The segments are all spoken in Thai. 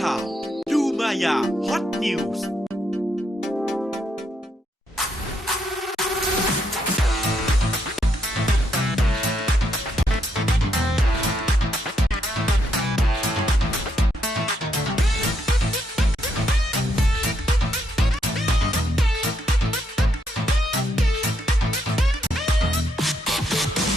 ข่าว ดูมายาฮอตนิวส์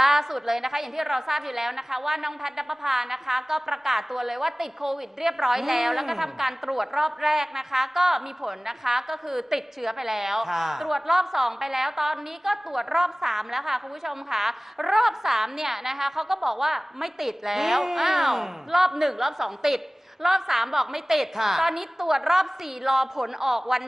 ล่าสุดเลยนะคะ อย่างที่เราทราบอยู่แล้วนะคะ ว่าน้องแพทย์นภพานะคะ ก็ประกาศตัวเลยว่าติดโควิดเรียบร้อยแล้วอืมแล้วก็ทำการตรวจรอบแรกนะคะ ก็มีผลนะคะก็คือติดเชื้อไปแล้ว ค่ะ ตรวจรอบ 2 ไปแล้ว ตอนนี้ก็ตรวจรอบ 3 แล้วค่ะคุณผู้ชมค่ะ รอบ 3 เนี่ยนะคะเขาก็บอกว่าไม่ติดแล้ว อืม อ้าว รอบ 1 รอบ 2 ติด รอบ 3 บอกไม่ติด ค่ะตอนนี้ตรวจรอบ 4 รอผลออกวัน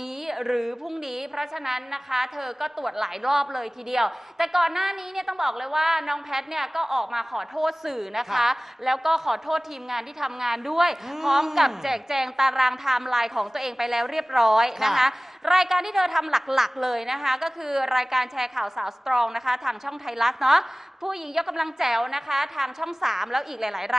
นี้หรือพรุ่งนี้ เพราะฉะนั้นนะคะ เธอก็ตรวจหลายรอบเลยทีเดียว แต่ก่อนหน้านี้เนี่ยต้องบอกเลยว่าน้องแพทเนี่ยก็ออกมาขอโทษสื่อนะคะ ค่ะแล้วก็ขอโทษทีมงานที่ทำงานด้วย อืมพร้อมกับแจกแจงตารางไทม์ไลน์ของตัวเองไปแล้วเรียบร้อยนะคะค่ะรายการที่เธอทำหลักๆเลยนะคะ ก็คือรายการแชร์ข่าวสาวสตรองนะคะ ทางช่องไทยรัฐเนาะผู้หญิงยกกำลังแจ๋วนะคะ ทางช่อง 3 แล้วอีกหลาย ๆ ร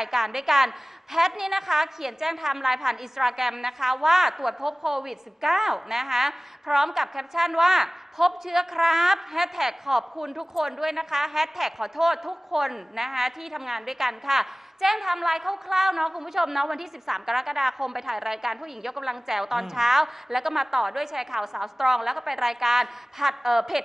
ายการด้วยกัน แพทนี่นะคะ เขียนแจ้งไทม์ไลน์ผ่านอินสตาแกรมนะคะว่าตรวจพบโควิด -19 นะคะพร้อมกับแคปชั่นว่าพบเชื้อครับแฮชแท็กขอบคุณทุกคนด้วยนะคะแฮชแท็กขอโทษทุกคนนะคะที่ทำงานด้วยกันค่ะ จ้งทม์ไลน์คร่าวๆเนาะคุณผู้ชมเนาะวันที่ 13 กรกฎาคมไปถ่ายรายการผู้หญิงยกกำลังแจวตอนเช้า แล้วก็มาต่อด้วยแชร์ข่าวสาวสตรอง แล้วก็ไปรายการผัดเอ่อเผ็ด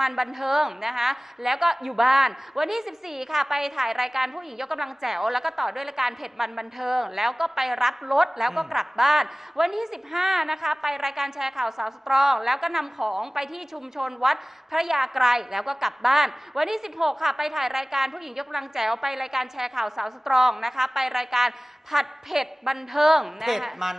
มันบันเทิงนะคะแล้วก็อยู่บ้านวันที่ 14 ค่ะ ไปถ่ายรายการผู้หญิงยกกำลังแจวแล้วก็ต่อด้วยรายการเผ็ดมันบันเทิง แล้วก็ไปรับรถแล้วก็กลับบ้าน วันที่ 15 นะคะ ไปรายการแชร์ข่าวสาวสตรอง แล้วก็นำของไปที่ชุมชนวัดพระยาไกรแล้วก็กลับบ้าน วันที่ 16 ค่ะ ไปถ่ายรายการผู้หญิงยกกำลังแจวไปรายการแชร์ข่าวสาวสตรองนะคะไปรายการผัดเผ็ดบันเทิงนะเผ็ดคะมัน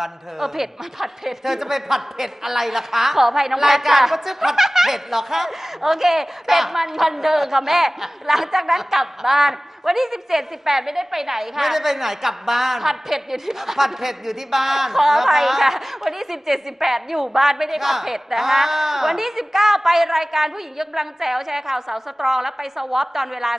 บันเทิงเออเผ็ดมาผัดเผ็ด เธอจะไปผัดเผ็ดอะไรล่ะคะขออภัยน้องแพรายทการค่ะ ก็ชื่อผัดเผ็ดเหรอคะ โอเคเผ็ดมันบันเทิงค่ะแม่ หลังจากนั้นกลับบ้าน วันที่ 17 18 ไม่ได้ไปไหนค่ะ ไม่ได้ไปไหนกลับบ้านผัดเผ็ดอยู่ที่บ้านผัดเผ็ดอยู่ที่บ้านขออภัยนค่ะ วันที่ 17 18 อยู่บ้านไม่ได้ผัดค่ะเผ็ดนะคะอ่าวันที่ 19 ไปรายการผู้หญิงยกกำลังแจ๋วแชร์ข่าวสาวสตรอง แล้วไปสวอปตอนเวลา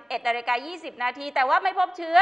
11นาฬิกา20 นาที แต่ว่าไม่พบเชื้อ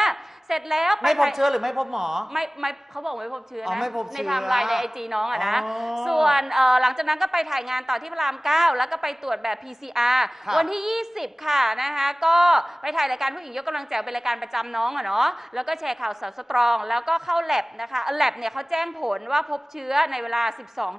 เสร็จแล้วปไม่พบถ่ายเชื้อหรือไม่พบหมอ ไม่ไม่เขาบอกไม่พบเชื้ออ๋อนะไม่พบเชื้ในอไทม์ไลน์ในไอจีน้องอะนะอ๋อส่วนเอ่อหลังจากนั้นก็ไปถ่ายงานต่อที่พระราม 9 แล้วก็ไปตรวจแบบ PCR ค่ะวันที่ 20 ค่ะนะคะก็ไปถ่ายรายการผู้หญิงยกกำลังแจ๋วเป็นรายการประจำน้องอะเนาะแล้วก็แชร์ข่าวสาวสตรอง แล้วก็เข้าแลบนะคะแลบเนี่ยเขาแจ้งผลว่าพบเชื้อในเวลา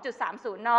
12.30 น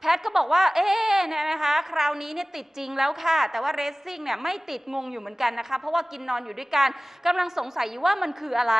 แพทย์ก็บอกว่า เอ๊ะนะคะ คราวนี้เนี่ยติดจริงแล้วค่ะ แต่ว่าเรซซิ่งเนี่ยไม่ติดงงอยู่เหมือนกันนะคะ เพราะว่ากินนอนอยู่ด้วยกันกำลังสงสัยอยู่ว่ามันคืออะไร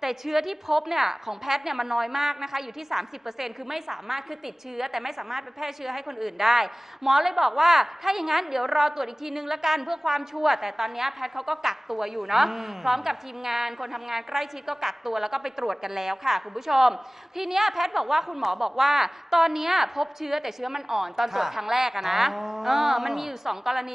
แต่เชื้อที่พบเนี่ยของแพทย์เนี่ยมันน้อยมากนะคะ อยู่ที่ 30%คือไม่สามารถคือติดเชื้อ แต่ไม่สามารถไปแพร่เชื้อให้คนอื่นได้ หมอเลยบอกว่าถ้าอย่างนั้นเดี๋ยวรอตรวจอีกทีนึงละกันเพื่อความชัวร์แต่ตอนนี้แพทย์เขาก็กักตัวอยู่เนาะอืมพร้อมกับทีมงานคนทำงานใกล้ชิดก็กักตัวแล้วก็ไปตรวจกันแล้วค่ะ คุณผู้ชม ทีเนี้ยแพทย์บอกว่าคุณหมอบอกว่า ตอนเนี้ยพบเชื้อแต่เชื้อมันอ่อนตอนตรวจค่ะครั้งแรกอะนะอ๋อเออมันมีอยู่2กรณี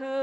คือ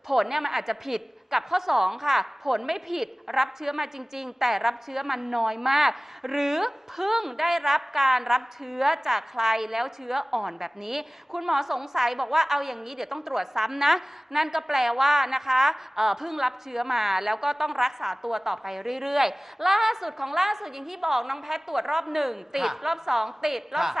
ผลเนี่ยมันอาจจะผิด กับข้อ 2 ค่ะ ผลไม่ผิดรับเชื้อมาจริง ๆ แต่รับเชื้อมันน้อยมาก หรือเพิ่งได้รับการรับเชื้อจากใครแล้วเชื้ออ่อนแบบนี้ คุณหมอสงสัยบอกว่าเอาอย่างนี้เดี๋ยวต้องตรวจซ้ำนะ นั่นก็แปลว่านะคะเอ่อเพิ่งรับเชื้อมาแล้วก็ต้องรักษาตัวต่อไปเรื่อยๆ ล่าสุดของล่าสุดอย่างที่บอกน้องแพทย์ตรวจรอบหนึ่งติดค่ะรอบสองติดรอบค่ะส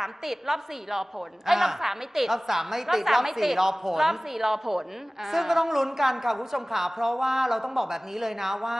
ามติดรอบสี่รอผลเอ้ยอ่ารอบสามไม่ติดรอบสามไม่รอบติดสารมอบไม่สี่ติดรอผลรอบสี่รอผลาซึ่งก็ต้องลุ้นกันค่ะคุณผู้ชมขาเพราะว่าเราต้องบอกแบบนี้เลยนะว่า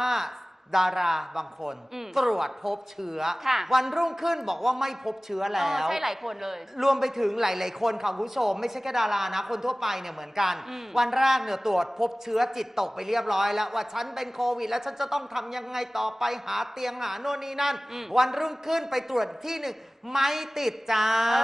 ดาราบางคนอืมตรวจพบเชื้อ ค่ะ วันรุ่งขึ้นบอกว่าไม่พบเชื้อเอแล้อว ใช่หลายคนเลย รวมไปถึงหลาย ๆ คนค่ะคุณผู้ชม ไม่ใช่แค่ดารานะ คนทั่วไปเนี่ยเหมือนกัน อืม วันแรกเนี่ยตรวจพบเชื้อจิตตกไปเรียบร้อยแล้วว่าฉันเป็นโควิด แล้วฉันจะต้องทำยังไงต่อไปหาเตียงหาโน่นนี่นั่น อืม วันรุ่งขึ้นไปตรวจอีกที่หนึ่งไม่ติดจ้า เอ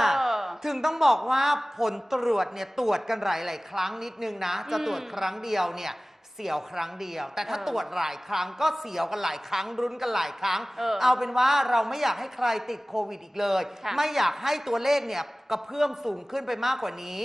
อ ถึงต้องบอกว่าผลตรวจเนี่ยตรวจกันหลาย ๆ ครั้งนิดนึงนะ จะอืมตรวจครั้งเดียวเนี่ย เสียวครั้งเดียว แต่ถ้าเออตรวจหลายครั้งก็เสียวกันหลายครั้งรุนกันหลายครั้ง เออเอาเป็นว่าเราไม่อยากให้ใครติดโควิดอีกเลย ค่ะ ไม่อยากให้ตัวเลขเนี่ยกระเพื่อมสูงขึ้นไปมากกว่านี้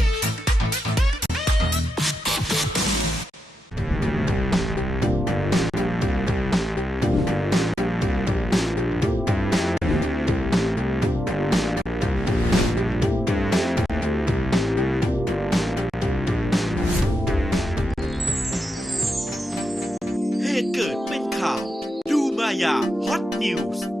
ข่าว ดูมายาฮอตนิวส์